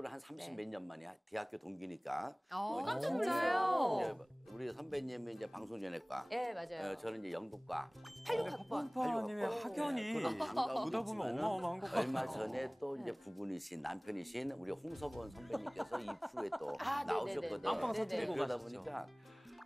개인적으로 한 30 몇 년 만에 대학교 동기니까. 어, 깜짝 놀랐어요. 이제 우리 선배님이 이제 방송연예과. 예, 맞아요. 어, 저는 이제 연극과. 86학번. 파파님의 학연이 보다 보면 있지만은 어마어마한 것 같아요. 얼마 전에 또 이제 부군이신 남편이신 우리 홍서본 선배님께서 이 프로에 또 아, 네네네. 나오셨거든요. 네네. 터뜨리고 가셨죠. 보니까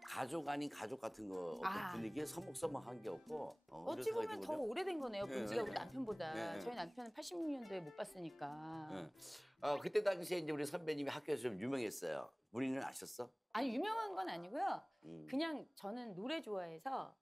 가족 아닌 가족 같은 거 어떤 아. 분위기에 서먹서먹한 게 없고 어, 어찌 보면 더 그래서가지고요. 오래된 거네요. 본 지가 네. 우리 남편보다. 네. 저희 남편은 86년도에 못 봤으니까. 예. 어, 그때 당시에 이제 우리 선배님이 학교에서 좀 유명했어요. 본인은 아셨어? 아니 유명한 건 아니고요. 음. 그냥 저는 노래 좋아해서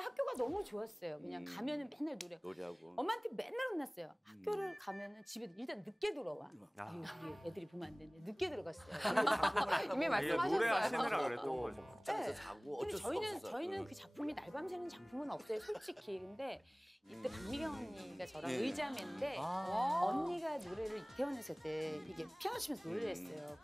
학교가 너무 좋았어요. 그냥 음. 가면은 맨날 노래. 노래하고. 엄마한테 맨날 혼났어요. 학교를 가면은 집에 일단 늦게 들어와. 아. 아유, 애들이 보면 안 되는데 늦게 들어갔어요. 이미 이게 말씀하셨어요. 노래하시느라 그랬던 또 거죠. 극장에서 네. 자고 근데 어쩔 수 저희는 없었어. 저희는 응. 그 작품이 날밤 새는 작품은 없어요, 솔직히. 근데 이때 박미경 언니가 저랑 네. 의자매인데 아. 언니가 노래를 이태원에서 때 이게 피아노 치면서 노래를 했어요.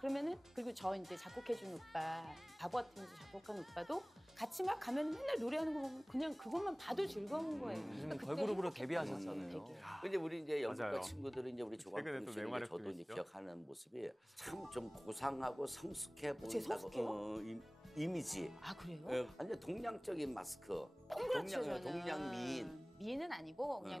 그러면은 그리고 저 이제 작곡해준 오빠 바보 같으면서 작곡한 오빠도 같이 막 가면 맨날 노래하는 거 보면 그냥 그것만 봐도 즐거운 거예요. 음. 그러니까 그때 걸그룹으로 행복했던 데뷔하셨잖아요. 되게. 근데 우리 이제 연극과. 친구들은 이제 우리 최근에 또 맹활약 저도 이제? 기억하는 모습이 참 좀 고상하고 성숙해 보인다고. 성숙해요? 어, 이, 이미지. 아 그래요? 예, 완전 동양적인 마스크. 동그랗죠 동양, 저는. 동양 미인. 미인은 아니고 그냥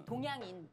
어. 동양인.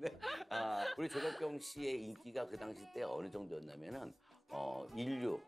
네. 아, 우리 조덕경 씨의 인기가 그 당시 때 어느 정도였냐면은 어, 인류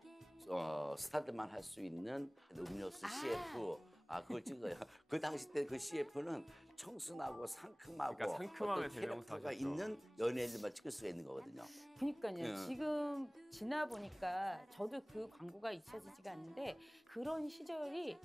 어, 스타들만 할 수 있는 음료수 아. CF. 아, 그걸 찍어요. 그 당시 때 그 CF는 청순하고 상큼하고 그러니까 상큼함의 어떤 캐릭터가. 있는 연예인들만 찍을 수가 있는 거거든요. 그니까요. 예. 지금 지나 보니까 저도 그 광고가 잊혀지지가 않는데 그런 시절이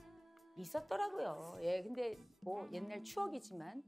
있었더라고요. 예, 근데 뭐 옛날 추억이지만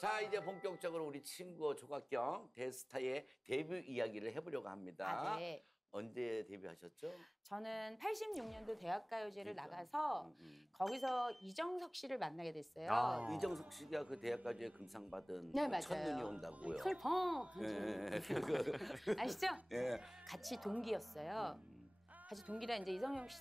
자, 이제 본격적으로 우리 친구 조각경 대스타의 데뷔 이야기를 해보려고 합니다. 아, 네. 언제 데뷔하셨죠? 저는 86년도 대학가요제를 그러니까. 나가서 음, 음. 거기서 이정석 씨를 만나게 됐어요. 아. 이정석 씨가 그 대학가요제 금상 받은 네, 그. 첫눈이 온다고요. 슬퍼. 예, 아시죠? 예. 같이 동기였어요. 음, 같이 동기라 이제 이정영 씨,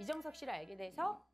이정석 씨를 알게 돼서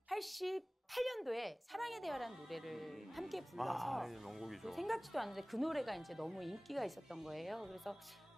88년도에 사랑의 대화라는 노래를 음. 함께 불러서 아, 명곡이죠. 생각지도 않는데 그 노래가 이제 너무 인기가 있었던 거예요. 그래서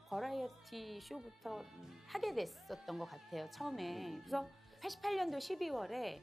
버라이어티 쇼부터 음. 하게 됐었던 것 같아요. 처음에. 음. 그래서 88년도 12월에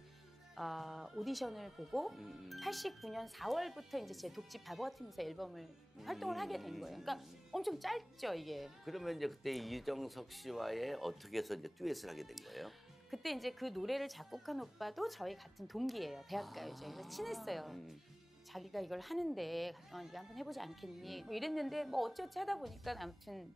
아, 오디션을 보고 음, 음. 89년 4월부터 이제 제 독집 바보 같으면서 앨범을 활동을 하게 된 거예요. 그러니까 음. 엄청 짧죠 이게. 그러면 이제 그때 이정석 씨와의 어떻게 해서 이제 듀엣을 하게 된 거예요? 그때 이제 그 노래를 작곡한 오빠도 저희 같은 동기예요. 대학가요제. 그래서 친했어요. 음. 자기가 이걸 하는데 어, 네가 한번 해보지 않겠니? 뭐 이랬는데 뭐 어찌어찌 하다 보니까 아무튼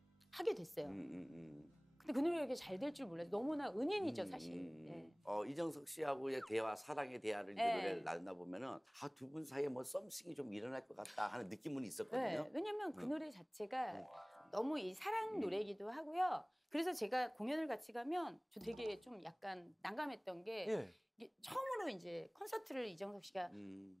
하게 됐어요. 음, 음, 음. 근데 그 노래가 이렇게 잘 될 줄 몰라요. 너무나 은인이죠 사실. 음, 예. 어, 이정석 씨하고 의 대화, 사랑의 대화를 이제 네. 노래를 나누다 보면은 아, 두 분 사이에 뭐 썸씽이 좀 일어날 것 같다 하는 느낌은 네, 있었거든요. 왜냐면 그 음. 노래 자체가 음. 너무 이 사랑 음. 노래이기도 하고요. 그래서 제가 공연을 같이 가면 저 되게 좀 약간 난감했던 게 예. 이게 처음으로 이제 콘서트를 이정석 씨가 음.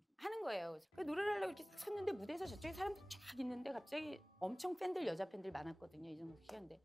하는 거예요. 그 노래를 하려고 이렇게 딱 섰는데 무대에서 저쪽에 사람들 쫙 있는데 갑자기 엄청 팬들 여자 팬들 많았거든요 이정석 씨가 근데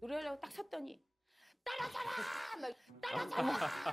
노래하려고 딱 섰더니 따라잡아 막 따라잡아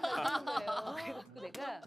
이러는 거예요. 그래갖고 내가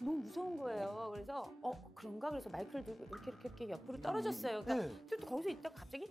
너무 무서운 거예요. 그래서 어 그런가 그래서 마이크를 들고 이렇게 이렇게 이렇게 옆으로 떨어졌어요. 그러니까 네. 또 거기서 있다가 갑자기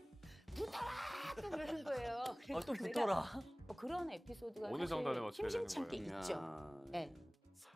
붙어라 또 그러는 거예요. 아, 또 그래서 내가 붙어라. 뭐 그런 에피소드가 어느 사실 장단에 맞춰야 되는 심심찮게 거예요? 있죠. 야. 네.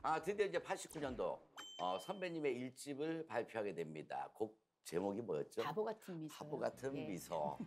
아 드디어 이제 89년도 어, 선배님의 일집을 발표하게 됩니다. 곡 제목이 뭐였죠? 바보 같은 미소. 바보 같은 예. 미소.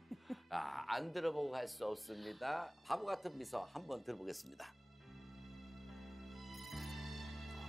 아, 안 들어보고 갈 수 없습니다. 바보 같은 미소 한번 들어보겠습니다.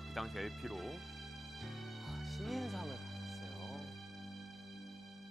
그 당시 LP로 아, 신인상을 받았어요.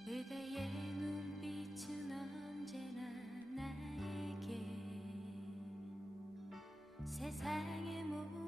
그대의 눈빛은 언제나 나에게 세상의 모두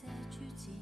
Sẽ chỉ.